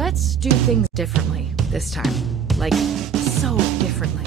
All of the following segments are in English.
Let's do things differently this time. Like, so differently.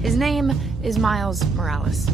His name is Miles Morales.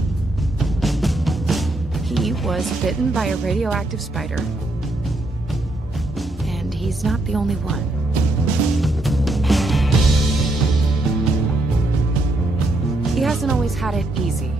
He was bitten by a radioactive spider. And he's not the only one. He hasn't always had it easy.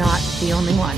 Not the only one.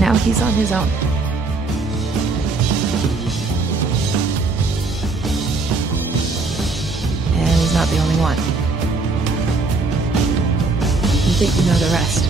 Now he's on his own. And he's not the only one. You think you know the rest.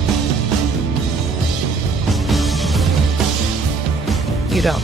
You don't.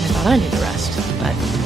I thought I knew the rest, but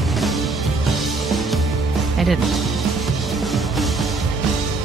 I didn't.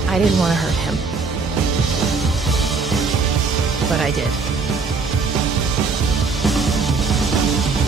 I didn't want to hurt him. But I did.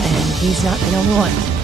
And he's not the only one.